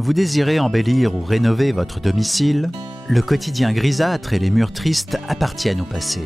Vous désirez embellir ou rénover votre domicile Le quotidien grisâtre et les murs tristes appartiennent au passé.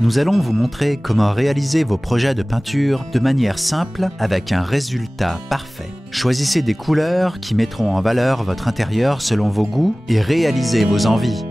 Nous allons vous montrer comment réaliser vos projets de peinture de manière simple avec un résultat parfait. Choisissez des couleurs qui mettront en valeur votre intérieur selon vos goûts et réalisez vos envies.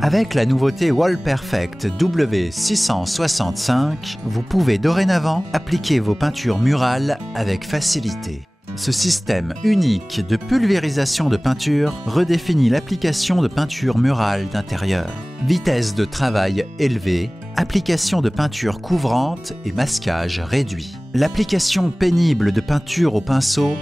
Avec la nouveauté Wall Perfect W665, vous pouvez dorénavant appliquer vos peintures murales avec facilité. Ce système unique de pulvérisation de peinture redéfinit l'application de peinture murale d'intérieur. Vitesse de travail élevée, application de peinture couvrante et masquage réduit. L'application pénible de peinture au pinceau,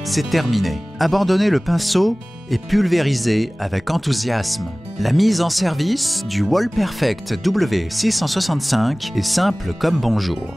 c'est terminé. Abandonnez le pinceau et pulvérisez avec enthousiasme. La mise en service du Wall Perfect W665 est simple comme bonjour.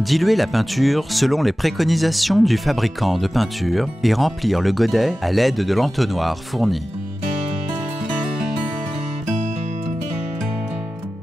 Diluer la peinture selon les préconisations du fabricant de peinture et remplir le godet à l'aide de l'entonnoir fourni.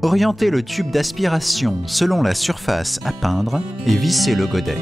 Orientez le tube d'aspiration selon la surface à peindre et vissez le godet.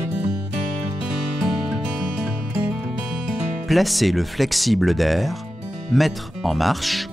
Placez le flexible d'air, mettre en marche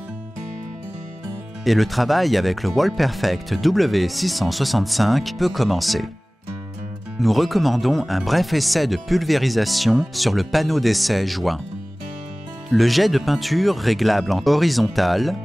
et le travail avec le Wall Perfect W665 peut commencer nous recommandons un bref essai de pulvérisation sur le panneau d'essai joint. Le jet de peinture réglable en horizontal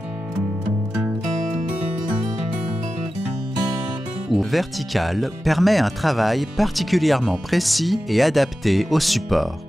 ou vertical permet un travail particulièrement précis et adapté au support.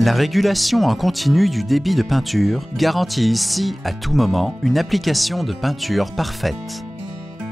La régulation en continu du débit de peinture garantit ici à tout moment une application de peinture parfaite.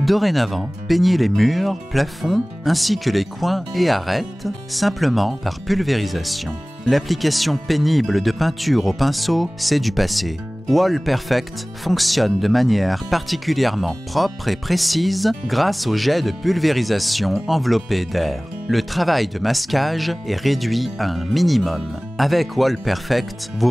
Dorénavant, peignez les murs, plafonds ainsi que les coins et arêtes simplement par pulvérisation. L'application pénible de peinture au pinceau, c'est du passé. Wall Perfect fonctionne de manière particulièrement propre et précise grâce au jet de pulvérisation enveloppé d'air le travail de masquage est réduit à un minimum. Avec Wall Perfect, vous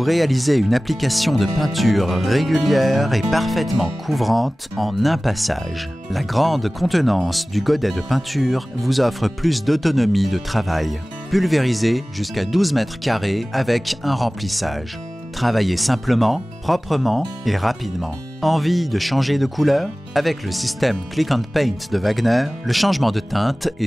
réalisez une application de peinture régulière et parfaitement couvrante en un passage. La grande contenance du godet de peinture vous offre plus d'autonomie de travail. Pulvérisez jusqu'à 12 mètres carrés avec un remplissage. Travaillez simplement, proprement et rapidement. Envie de changer de couleur? Avec le système Click and Paint de Wagner, le changement de teinte est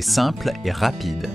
simple et rapide.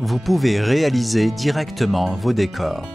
Vous pouvez réaliser directement vos décors.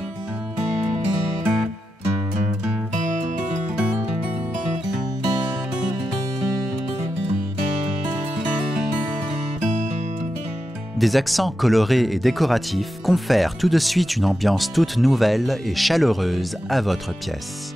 Des accents colorés et décoratifs confèrent tout de suite une ambiance toute nouvelle et chaleureuse à votre pièce.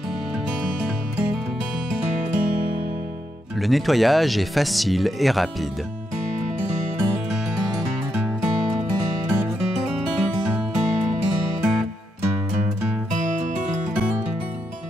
Le nettoyage est facile et rapide.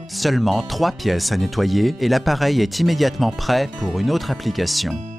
Seulement 3 pièces à nettoyer et l'appareil est immédiatement prêt pour une autre application.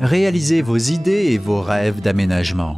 Réalisez vos idées et vos rêves d'aménagement.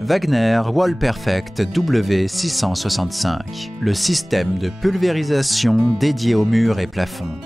Wagner Wall Perfect W665, le système de pulvérisation dédié aux murs et plafonds.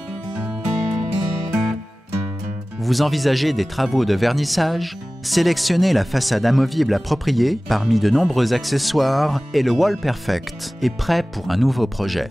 Vous envisagez des travaux de vernissage Sélectionnez la façade amovible appropriée parmi de nombreux accessoires et le Wall Perfect est prêt pour un nouveau projet.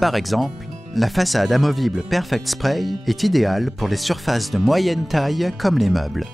Par exemple, la façade amovible Perfect Spray est idéale pour les surfaces de moyenne taille comme les meubles.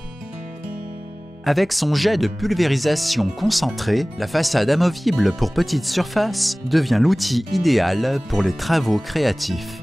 Avec son jet de pulvérisation concentré, la façade amovible pour petites surfaces devient l'outil idéal pour les travaux créatifs.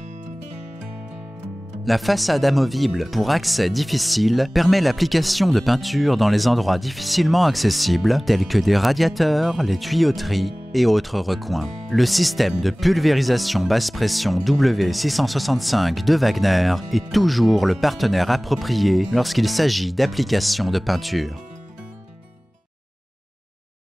La façade amovible pour accès difficile permet l'application de peinture dans les endroits difficilement accessibles tels que des radiateurs, les tuyauteries et autres recoins. Le système de pulvérisation basse pression W665 de Wagner est toujours le partenaire approprié lorsqu'il s'agit d'application de peinture.